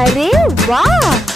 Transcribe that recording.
अरे वाह!